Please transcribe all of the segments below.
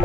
西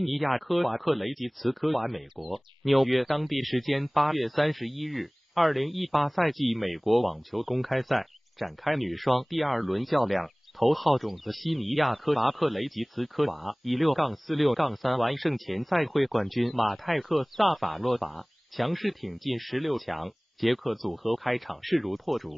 尼亚科瓦克雷吉茨科娃，美国纽约当地时间八月三十一日，二零一八赛季美国网球公开赛展开女双第二轮较量，头号种子西尼亚科瓦克雷吉茨科娃以六杠四六杠三完胜前赛会冠军马泰克萨法洛娃，强势挺进十六强。捷克组合开场势如破竹，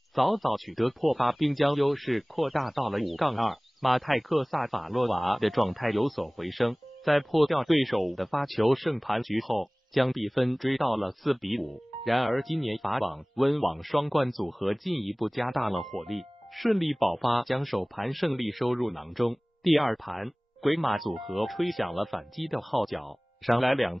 早早取得破发，并将优势扩大到了五杠二。马泰克萨法洛娃的状态有所回升。在破掉对手的发球胜盘局后，将比分追到了四比五。然而，今年法网、温网双冠组合进一步加大了火力，顺利爆发，将首盘胜利收入囊中。第二盘，鬼马组合吹响了反击的号角，上来两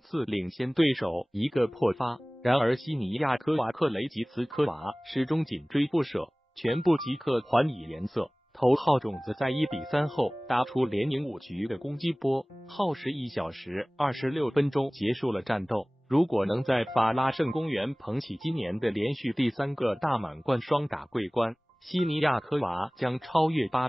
次领先对手一个破发。然而，西尼亚科瓦克雷吉茨科娃始终紧追不舍，全部即刻还以颜色。头号种子在一比三后打出连赢五局的攻击波，耗时一小时二十六分钟结束了战斗。如果能在法拉盛公园捧起今年的连续第三个大满贯双打桂冠，西尼亚科娃将超越巴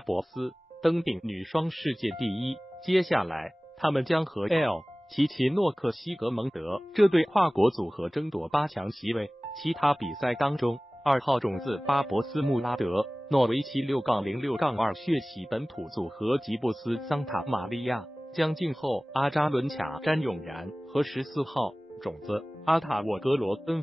博斯，登顶女双世界第一。接下来，他们将和 L 齐齐诺克西格蒙德这对跨国组合争夺八强席位。其他比赛当中，二号种子巴博斯穆拉德。诺维奇六杠零六杠二血洗本土组合吉布斯桑塔玛利亚将静候阿扎伦卡詹永然和十四号种子阿塔沃格罗恩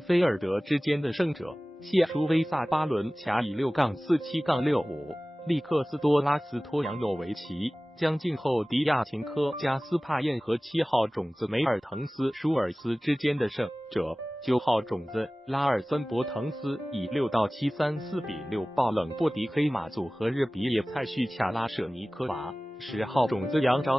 菲尔德之间的胜者谢舒威萨巴伦卡以六杠四七杠六五利克斯多拉斯托扬诺维奇将静候迪亚琴科加斯帕燕和七号种子梅尔滕斯舒尔斯之间的胜者。九号种子拉尔森博滕斯以六到七三四比六爆冷不敌黑马组合日比野菜绪卡拉舍尼科娃。十号种子杨昭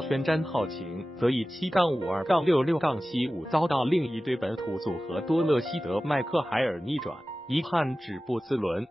轩詹浩晴则以七杠五二杠六六杠七五遭到另一对本土组合多勒西德麦克海尔逆转，遗憾止步次轮。